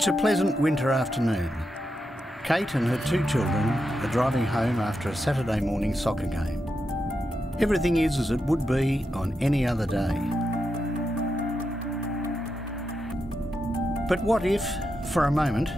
It's a pleasant winter afternoon. Kate and her two children are driving home after a Saturday morning soccer game. Everything is as it would be on any other day. But what if, for a moment,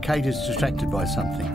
Kate is distracted by something?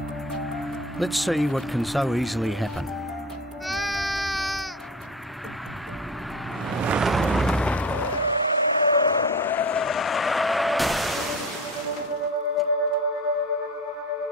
Let's see what can so easily happen.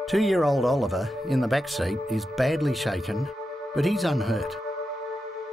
Two-year-old Oliver in the back seat is badly shaken, but he's unhurt.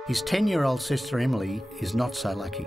His 10-year-old sister Emily is not so lucky.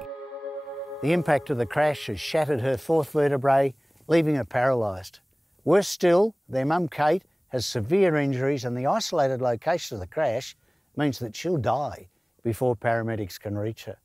The impact of the crash has shattered her fourth vertebrae, leaving her paralysed. Worse still, their mum Kate has severe injuries and the isolated location of the crash means that she'll die before paramedics can reach her.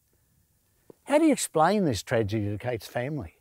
How do you explain this tragedy to Kate's family?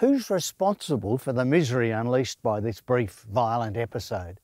Who's responsible for the misery unleashed by this brief, violent episode?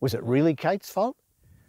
Was it really Kate's fault?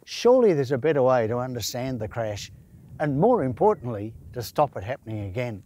Surely there's a better way to understand the crash and, more importantly, to stop it happening again.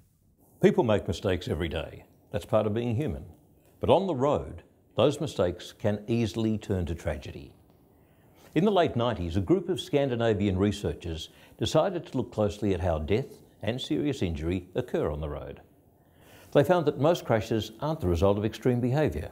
People make mistakes every day. That's part of being human. But on the road, those mistakes can easily turn to tragedy. In the late 90s, a group of Scandinavian researchers decided to look closely at how death and serious injury occur on the road. They found that most crashes aren't the result of extreme behaviour,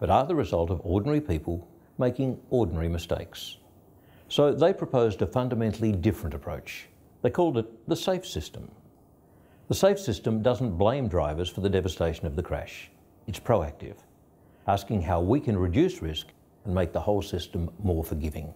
but are the result of ordinary people making ordinary mistakes. So they proposed a fundamentally different approach. They called it the SAFE system. The SAFE system doesn't blame drivers for the devastation of the crash. It's proactive, asking how we can reduce risk and make the whole system more forgiving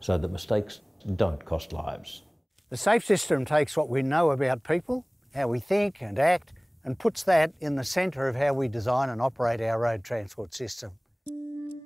so that mistakes don't cost lives. The SAFE system takes what we know about people, how we think and act, and puts that in the centre of how we design and operate our road transport system.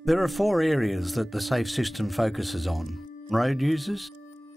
There are four areas that the SAFE system focuses on. Road users,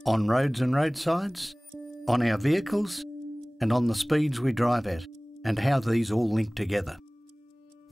on roads and roadsides, on our vehicles, and on the speeds we drive at, and how these all link together.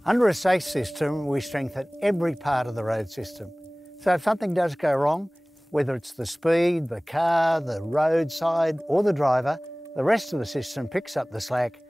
Under a SAFE system, we strengthen every part of the road system. So if something does go wrong, whether it's the speed, the car, the roadside, or the driver, the rest of the system picks up the slack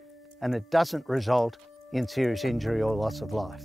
and it doesn't result in serious injury or loss of life.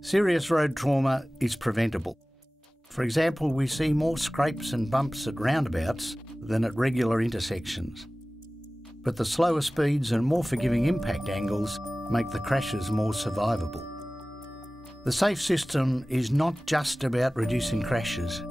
Serious road trauma is preventable. For example, we see more scrapes and bumps at roundabouts than at regular intersections. But the slower speeds and more forgiving impact angles make the crashes more survivable. The SAFE system is not just about reducing crashes,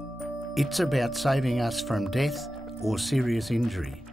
it's about saving us from death or serious injury.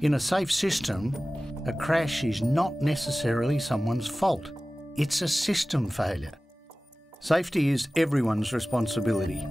In a safe system, a crash is not necessarily someone's fault. It's a system failure. Safety is everyone's responsibility.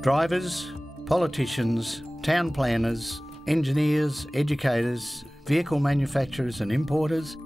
Drivers, politicians, town planners, engineers, educators, vehicle manufacturers and importers,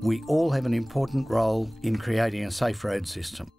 we all have an important role in creating a safe road system.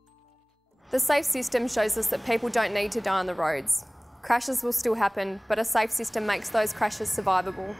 The safe system shows us that people don't need to die on the roads. Crashes will still happen, but a safe system makes those crashes survivable.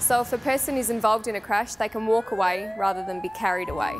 So if a person is involved in a crash, they can walk away rather than be carried away.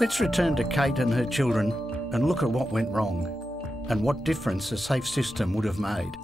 Let's return to Kate and her children and look at what went wrong and what difference a safe system would have made.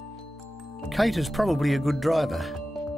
Kate is probably a good driver,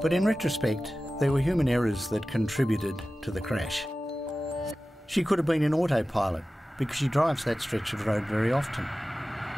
but in retrospect, there were human errors that contributed to the crash. She could have been in autopilot because she drives that stretch of road very often.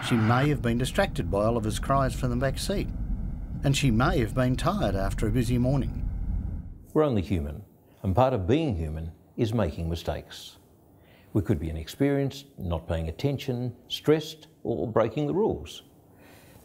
She may have been distracted by Oliver's cries from the back seat, and she may have been tired after a busy morning. We're only human, and part of being human is making mistakes. We could be inexperienced, not paying attention, stressed, or breaking the rules.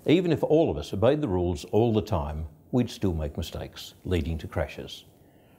Even if all of us obeyed the rules all the time, we'd still make mistakes, leading to crashes.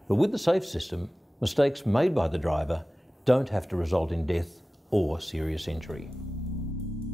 But with the SAFE system, mistakes made by the driver don't have to result in death or serious injury.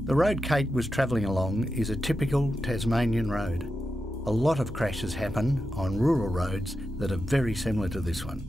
The road Kate was travelling along is a typical Tasmanian road a lot of crashes happen on rural roads that are very similar to this one.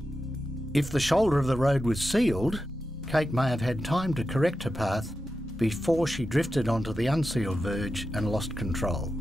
If the shoulder of the road was sealed, Kate may have had time to correct her path before she drifted onto the unsealed verge and lost control.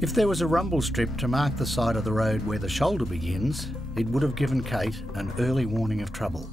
If there was a rumble strip to mark the side of the road where the shoulder begins, it would have given Kate an early warning of trouble.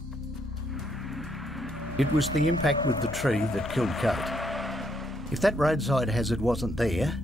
It was the impact with the tree that killed Kate. If that roadside hazard wasn't there,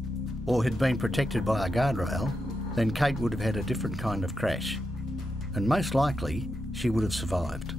or had been protected by a guardrail, then Kate would have had a different kind of crash. And most likely, she would have survived.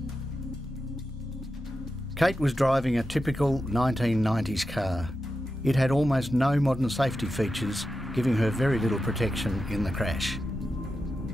Kate was driving a typical 1990s car. It had almost no modern safety features, giving her very little protection in the crash.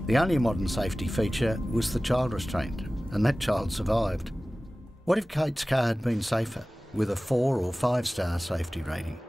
The only modern safety feature was the child restraint, and that child survived. What if Kate's car had been safer, with a four or five star safety rating?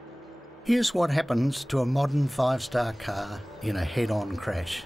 Here's what happens to a modern five star car in a head on crash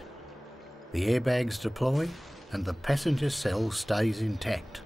the airbags deploy and the passenger cell stays intact.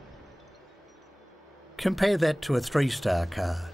Compare that to a three star car.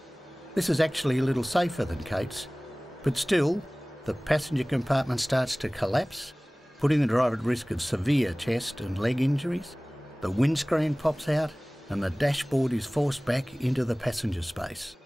This is actually a little safer than Kate's, but still, the passenger compartment starts to collapse, putting the driver at risk of severe chest and leg injuries. The windscreen pops out and the dashboard is forced back into the passenger space.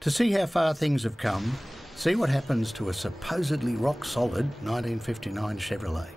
To see how far things have come, see what happens to a supposedly rock solid 1959 Chevrolet.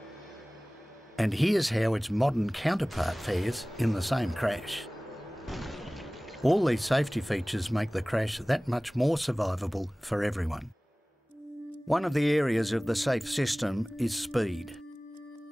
And here's how its modern counterpart fares in the same crash. All these safety features make the crash that much more survivable for everyone. One of the areas of the safe system is speed.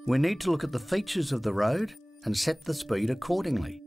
We need to look at the features of the road and set the speed accordingly.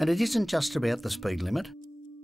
And it isn't just about the speed limit.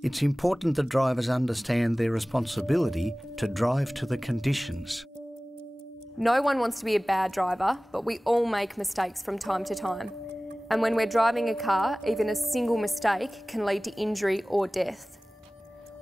It's important that drivers understand their responsibility to drive to the conditions. No one wants to be a bad driver, but we all make mistakes from time to time. And when we're driving a car, even a single mistake can lead to injury or death.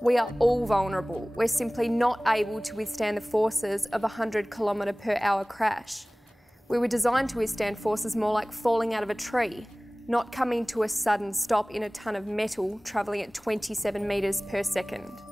We are all vulnerable. We're simply not able to withstand the forces of a 100 kilometre per hour crash. We were designed to withstand forces more like falling out of a tree, not coming to a sudden stop in a ton of metal travelling at 27 metres per second.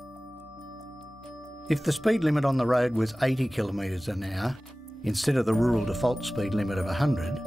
If the speed limit on the road was 80 kilometres an hour, instead of the rural default speed limit of 100,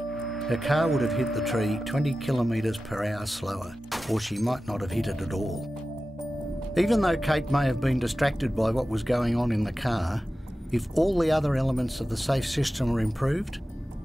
her car would have hit the tree 20 kilometres per hour slower, or she might not have hit it at all. Even though Kate may have been distracted by what was going on in the car, if all the other elements of the safe system were improved,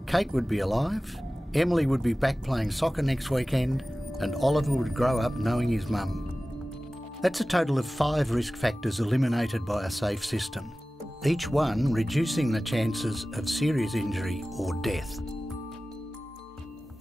Kate would be alive, Emily would be back playing soccer next weekend, and Oliver would grow up knowing his mum. That's a total of five risk factors eliminated by a safe system, each one reducing the chances of serious injury or death.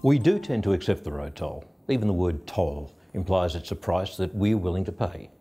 We do tend to accept the road toll. Even the word toll implies it's a price that we're willing to pay.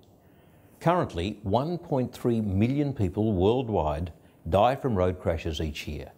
Currently, 1.3 million people worldwide die from road crashes each year.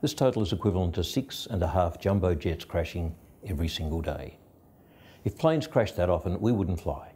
This total is equivalent to six and a half jumbo jets crashing every single day. If planes crashed that often, we wouldn't fly.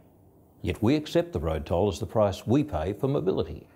Yet we accept the road toll as the price we pay for mobility.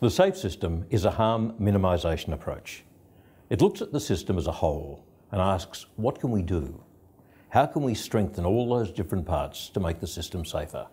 The SAFE system is a harm minimisation approach. It looks at the system as a whole and asks, what can we do? How can we strengthen all those different parts to make the system safer?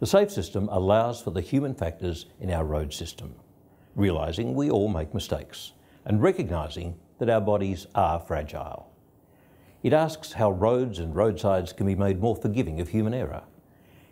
The SAFE system allows for the human factors in our road system, realising we all make mistakes and recognising that our bodies are fragile. It asks how roads and roadsides can be made more forgiving of human error.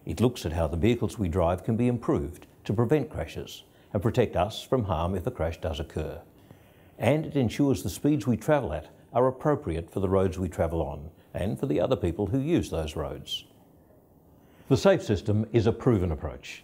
It looks at how the vehicles we drive can be improved to prevent crashes and protect us from harm if a crash does occur. And it ensures the speeds we travel at are appropriate for the roads we travel on and for the other people who use those roads. The SAFE system is a proven approach.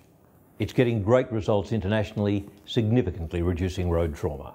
It's getting great results internationally, significantly reducing road trauma.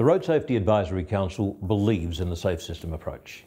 The Road Safety Advisory Council believes in the SAFE system approach.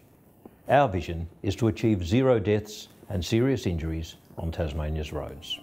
Our vision is to achieve zero deaths and serious injuries on Tasmania's roads.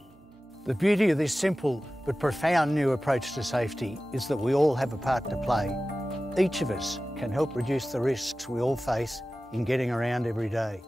The beauty of this simple but profound new approach to safety is that we all have a part to play. Each of us can help reduce the risks we all face in getting around every day.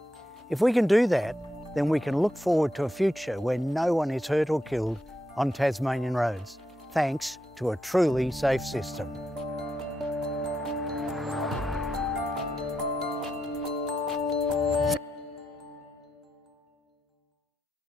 If we can do that, then we can look forward to a future where no one is hurt or killed on Tasmanian roads, thanks to a truly safe system.